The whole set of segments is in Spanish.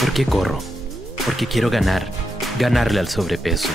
¿Por qué corro? Porque quiero ganar, ganarle al sobrepeso.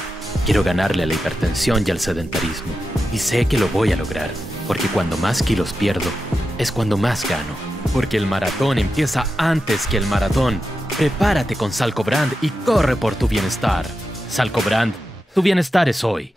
Quiero ganarle a la hipertensión y al sedentarismo. Y sé que lo voy a lograr, porque cuando más kilos pierdo, es cuando más gano. Porque el maratón empieza antes que el maratón. Prepárate con Salcobrand y corre por tu bienestar. Salco Salcobrand, tu bienestar es hoy.